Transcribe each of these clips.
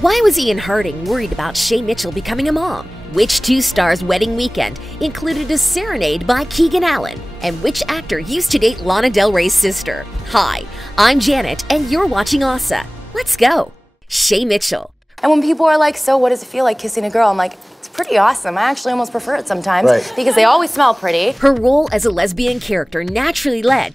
Why was Ian Harding worried about Shay Mitchell becoming a mom? Which two stars' wedding weekend included a serenade by Keegan Allen? And which actor used to date Lana Del Rey's sister? Hi, I'm Janet, and you're watching OSSA. Let's go. Shay Mitchell. And when people are like, so what does it feel like kissing a girl? I'm like, pretty awesome. I actually almost prefer it sometimes Right. because they always smell pretty. Her role as a lesbian character naturally led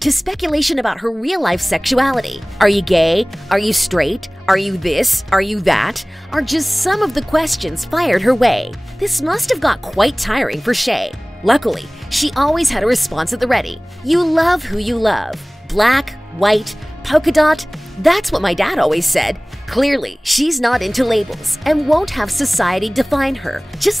to speculation about her real life sexuality. Are you gay? Are you straight? Are you this? Are you that? Are just some of the questions fired her way. This must have got quite tiring for Shay. Luckily, she always had a response at the ready. You love who you love. Black, white, polka dot. That's what my dad always said. Clearly, she's not into labels and won't have society define her, just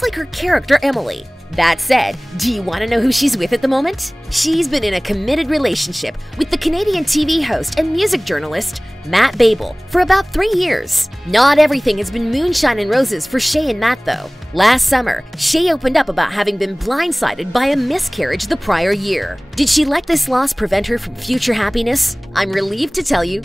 like her character Emily. That said, do you want to know who she's with at the moment? She's been in a committed relationship with the Canadian TV host and music journalist Matt Babel for about three years. Not everything has been moonshine and roses for Shay and Matt, though. Last summer, Shay opened up about having been blindsided by a miscarriage the prior year. Did she let this loss prevent her from future happiness? I'm relieved to tell you,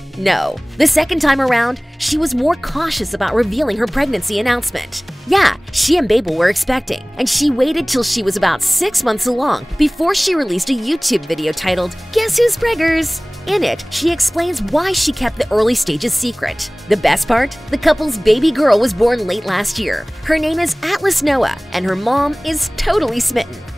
no. The second time around, she was more cautious about revealing her pregnancy announcement. Yeah, she and Babel were expecting, and she waited till she was about six months along before she released a YouTube video titled, Guess Who's Preggers? In it, she explains why she kept the early stages secret. The best part? The couple's baby girl was born late last year. Her name is Atlas Noah, and her mom is totally smitten.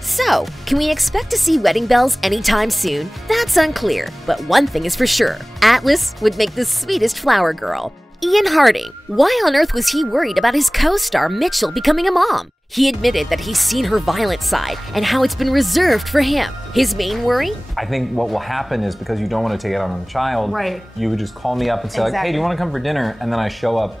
So, can we expect to see wedding bells anytime soon? That's unclear, but one thing is for sure Atlas would make the sweetest flower girl. Ian Harding. Why on earth was he worried about his co star Mitchell becoming a mom? He admitted that he's seen her violent side and how it's been reserved for him. His main worry? I think what will happen is because you don't want to take it out on the child, Right. you would just call me up and say, like, hey, do you want to come for dinner? And then I show up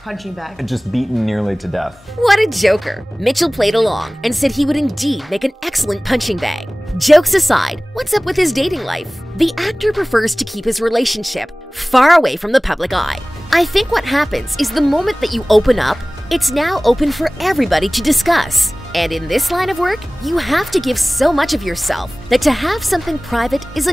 Punching back. And just beaten nearly to death. What a joker! Mitchell played along and said he would indeed make an excellent punching bag. Jokes aside, what's up with his dating life? The actor prefers to keep his relationship far away from the public eye. I think what happens is the moment that you open up, it's now open for everybody to discuss. And in this line of work, you have to give so much of yourself that to have something private is a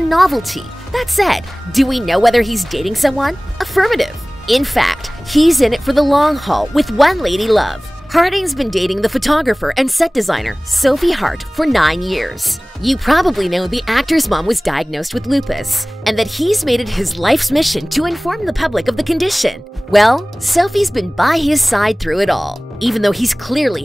novelty. That said, do we know whether he's dating someone? Affirmative. In fact, he's in it for the long haul with one lady love. Harding's been dating the photographer and set designer Sophie Hart for nine years. You probably know the actor's mom was diagnosed with lupus, and that he's made it his life's mission to inform the public of the condition. Well, Sophie's been by his side through it all. Even though he's clearly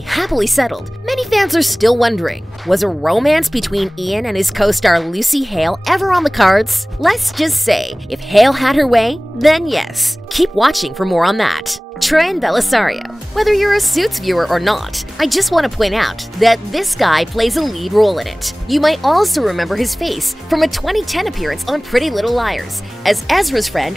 happily settled, many fans are still wondering was a romance between Ian and his co star Lucy Hale ever on the cards? Let's just say, if Hale had her way, then yes. Keep watching for more on that. Troian Bellisario. Whether you're a Suits viewer or not, I just want to point out that this guy plays a lead role in it. You might also remember his face from a 2010 appearance on Pretty Little Liars as Ezra's friend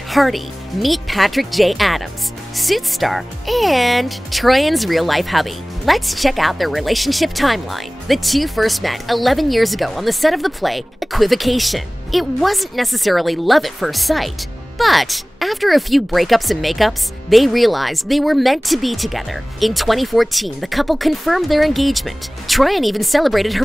Hardy. Meet Patrick J. Adams, Suits star, and Troian's real life hubby. Let's check out their relationship timeline. The two first met 11 years ago on the set of the play Equivocation. It wasn't necessarily love at first sight, but after a few breakups and makeups, they realized they were meant to be together. In 2014, the couple confirmed their engagement. Troian even celebrated her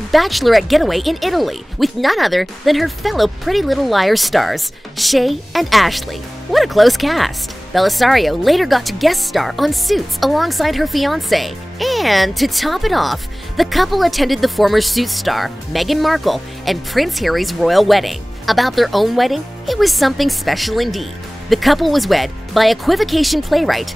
bachelorette getaway in Italy with none other than her fellow Pretty Little Liars stars, Shay and Ashley. What a close cast! Bellisario later got to guest star on Suits alongside her fiance. And to top it off, the couple attended the former Suits star, Meghan Markle, and Prince Harry's royal wedding. About their own wedding, it was something special indeed. The couple was wed by equivocation playwright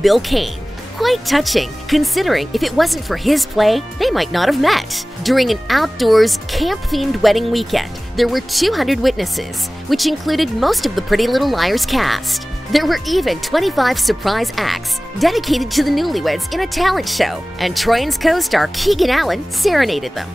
Bill Cain. Quite touching, considering if it wasn't for his play, they might not have met. During an outdoors, camp themed wedding weekend, there were 200 witnesses, which included most of the Pretty Little Liars cast. There were even 25 surprise acts dedicated to the newlyweds in a talent show, and Troian's co star Keegan Allen serenaded them.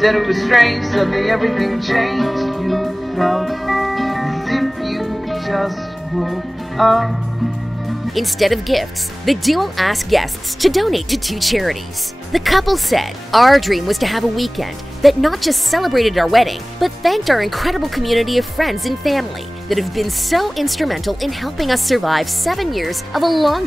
Said it was strange, suddenly everything changed. You felt as if you just woke up. Instead of gifts, the duo asked guests to donate to two charities. The couple said, Our dream was to have a weekend that not just celebrated our wedding, but thanked our incredible community of friends and family that have been so instrumental in helping us survive seven years of a long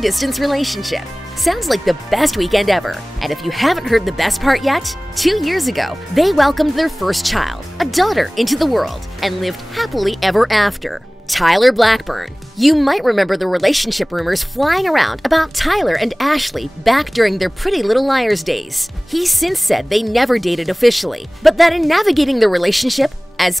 distance relationship. Sounds like the best weekend ever. And if you haven't heard the best part yet, two years ago, they welcomed their first child, a daughter, into the world and lived happily ever after. Tyler Blackburn. You might remember the relationship rumors flying around about Tyler and Ashley back during their Pretty Little Liars days. He's since said they never dated officially, but that in navigating the relationship as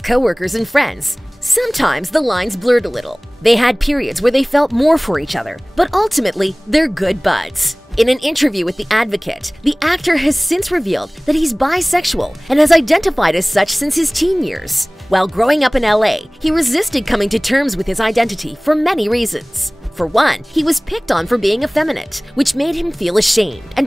coworkers and friends, sometimes the lines blurred a little. They had periods where they felt more for each other, but ultimately, they're good buds. In an interview with The Advocate, the actor has since revealed that he's bisexual and has identified as such since his teen years. While growing up in LA, he resisted coming to terms with his identity for many reasons. For one, he was picked on for being effeminate, which made him feel ashamed and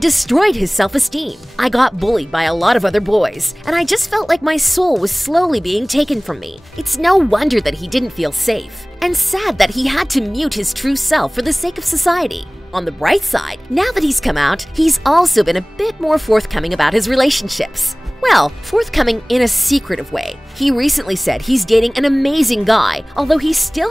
destroyed his self esteem. I got bullied by a lot of other boys, and I just felt like my soul was slowly being taken from me. It's no wonder that he didn't feel safe, and sad that he had to mute his true self for the sake of society. On the bright side, now that he's come out, he's also been a bit more forthcoming about his relationships. Well, forthcoming in a secretive way. He recently said he's dating an amazing guy, although he still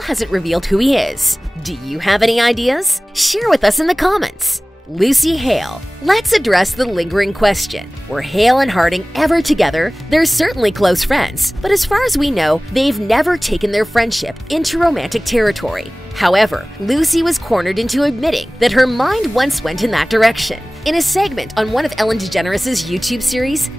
hasn't revealed who he is. Do you have any ideas? Share with us in the comments. Lucy Hale. Let's address the lingering question. Were Hale and Harding ever together? They're certainly close friends, but as far as we know, they've never taken their friendship into romantic territory. However, Lucy was cornered into admitting that her mind once went in that direction. In a segment on one of Ellen DeGeneres' YouTube series,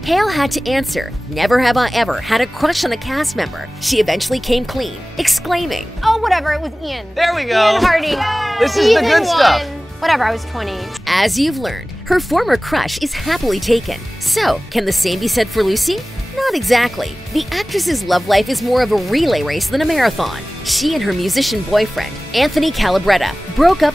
Hale had to answer, Never have I ever had a crush on a cast member. She eventually came clean, exclaiming, Oh, whatever, it was Ian. There we go. Ian Harding. This is the Season good stuff. Whatever, I was 20. As you've learned, her former crush is happily taken. So, can the same be said for Lucy? Not exactly. The actress's love life is more of a relay race than a marathon. She and her musician boyfriend, Anthony Kalabretta, broke up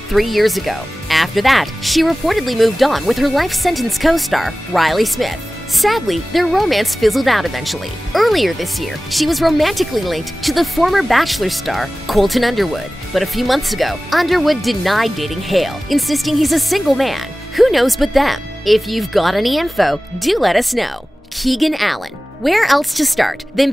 three years ago. After that, she reportedly moved on with her life sentence co star, Riley Smith. Sadly, their romance fizzled out eventually. Earlier this year, she was romantically linked to the former Bachelor star, Colton Underwood. But a few months ago, Underwood denied dating Hale, insisting he's a single man. Who knows but them? If you've got any info, do let us know. Keegan Allen. Where else to start than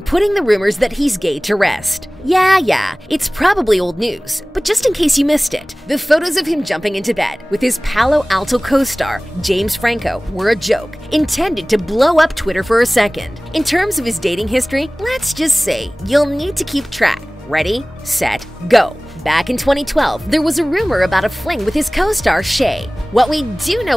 putting the rumors that he's gay to rest? Yeah, yeah, it's probably old news, but just in case you missed it, the photos of him jumping into bed with his Palo Alto co star, James Franco, were a joke, intended to blow up Twitter for a second. In terms of his dating history, let's just say you'll need to keep track. Ready, set, go. Back in 2012, there was a rumor about a fling with his co star Shay. What we do know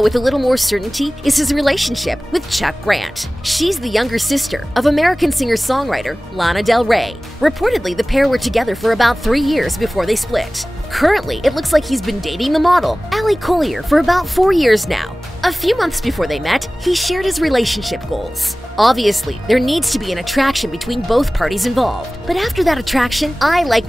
with a little more certainty is his relationship with Chuck Grant. She's the younger sister of American singer songwriter Lana Del Rey. Reportedly, the pair were together for about three years before they split. Currently, it looks like he's been dating the model, Allie Collier, for about four years now. A few months before they met, he shared his relationship goals. Obviously, there needs to be an attraction between both parties involved. But after that attraction, I like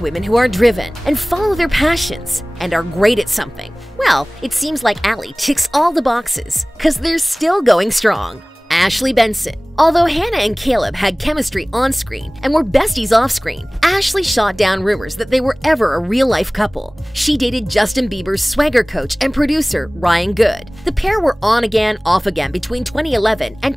women who are driven and follow their passions and are great at something. Well, it seems like Allie ticks all the boxes, because they're still going strong. Ashley Benson. Although Hannah and Caleb had chemistry on screen and were besties off screen, Ashley shot down rumors that they were ever a real life couple. She dated Justin Bieber's swagger coach and producer, Ryan Good. The pair were on again, off again between 2011 and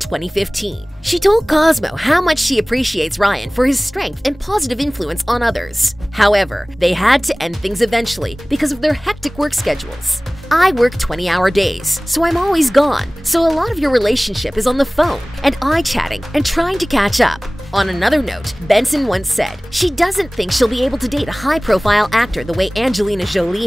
2015. She told Cosmo how much she appreciates Ryan for his strength and positive influence on others. However, they had to end things eventually because of their hectic work schedules. I work 20 hour days, so I'm always gone. So a lot of your relationship is on the phone, and I chatting and trying to catch up. On another note, Benson once said she doesn't think she'll be able to date a high profile actor the way Angelina Jolie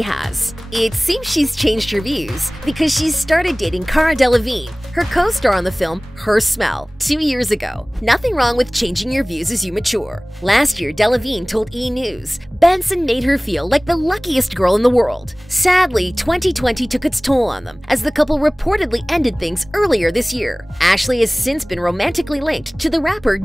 has. It seems she's changed her views because she's started dating Cara Delevingne, her co star on the film Her Smell, two years ago. Nothing wrong with changing your views as you mature. Last year, Delevingne told E! News Benson made her feel like the luckiest girl in the world. Sadly, 2020 took its toll on them as the couple reportedly ended things earlier this year. Ashley has since been romantically linked to the rapper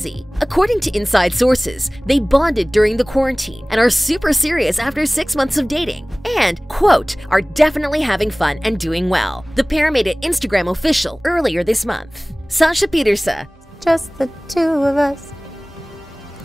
G-Eazy. According to inside sources, they bonded during the quarantine and are super serious after six months of dating. And, quote, are definitely having fun and doing well. The pair made it Instagram official earlier this month. Sasha Pieterse, Just the two of us.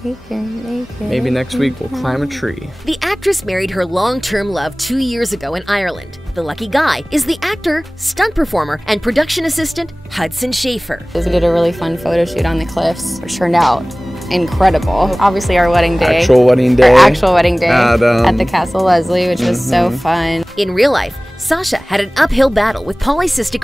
We can make it. Maybe next week we'll climb a tree. The actress married her long term love two years ago in Ireland. The lucky guy is the actor, stunt performer, and production assistant Hudson Sheaffer. We did a really fun photo shoot on the cliffs, which turned out incredible. Obviously, our wedding day. Actual wedding day. Our actual wedding day At, um, at the Castle Leslie, which was so fun. In real life, Sasha had an uphill battle with polycystic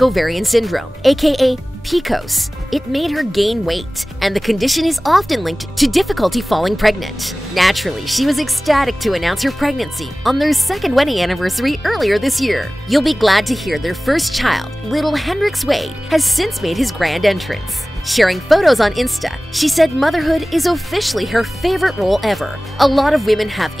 ovarian syndrome, aka PCOS. it made her gain weight, and the condition is often linked to difficulty falling pregnant. Naturally, she was ecstatic to announce her pregnancy on their second wedding anniversary earlier this year. You'll be glad to hear their first child, little Hendrix Wade, has since made his grand entrance. Sharing photos on Insta, she said motherhood is officially her favorite role ever. A lot of women have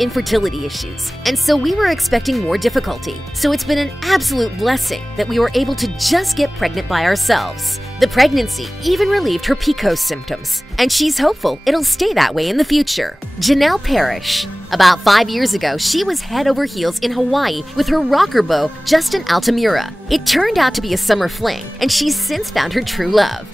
infertility issues, and so we were expecting more difficulty. So it's been an absolute blessing that we were able to just get pregnant by ourselves. The pregnancy even relieved her PCOS symptoms, and she's hopeful it'll stay that way in the future. Janel Parrish. About five years ago, she was head over heels in Hawaii with her rocker beau, Justin Altamura. It turned out to be a summer fling, and she's since found her true love.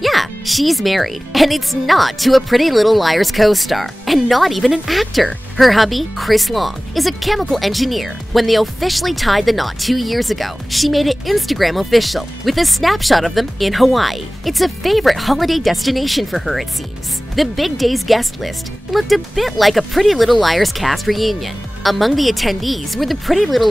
Yeah, she's married, and it's not to a Pretty Little Liars co star, and not even an actor. Her hubby, Chris Long, is a chemical engineer. When they officially tied the knot two years ago, she made it Instagram official with a snapshot of them in Hawaii. It's a favorite holiday destination for her, it seems. The Big Days guest list looked a bit like a Pretty Little Liars cast reunion. Among the attendees were the Pretty Little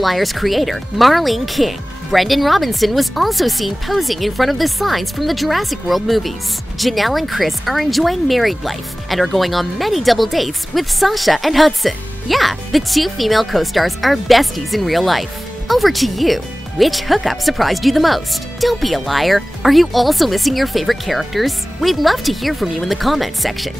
Liars creator, Marlene King, Brendan Robinson was also seen posing in front of the signs from the Jurassic World movies. Janel and Chris are enjoying married life and are going on many double dates with Sasha and Hudson. Yeah, the two female co stars are besties in real life. Over to you. Which hookup surprised you the most? Don't be a liar. Are you also missing your favorite characters? We'd love to hear from you in the comments section.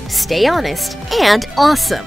Stay honest and awesome.